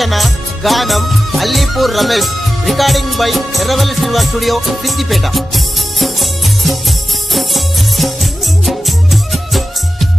రచన గానం Allipur Ramesh. Recording by Erravalli Srinivas studio Siddipet.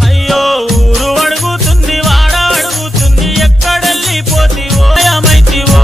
అయ్యో ఊరు అడుగుతుంది వాడ అడుగుతుంది ఎక్కడెళ్ళిపోతివో ఏమైతివో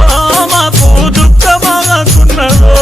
మాకు దుఃఖమాకున్నదో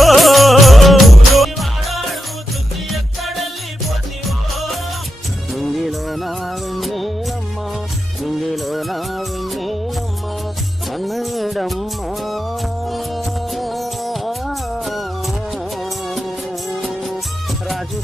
నింగిలో నా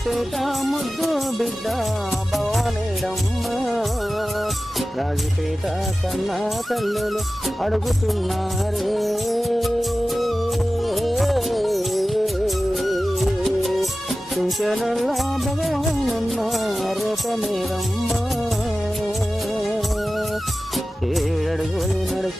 రాజుపేట ముద్దు బిడ్డ భవానేడమ్మ. రాజుపేట కన్నా తల్లులు అడుగుతున్నారే. కుంచెలలో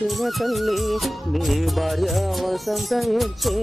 ఏడడుగులు తల్లి నీ భార్య వసంత ఇచ్చే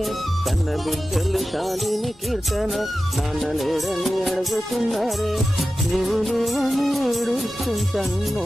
కన్న బిడ్డలు శాలిని కీర్తన నాన్న లేడని అడుగుతున్నారే. నీవు నువ్వని ఏడుస్తుంటన్నో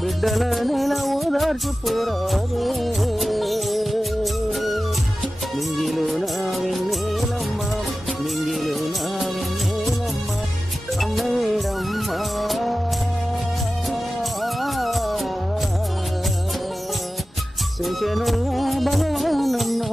బిడ్డల నెల ఓదార్చిపోరారే మింగిలు శశను భగవానన్నా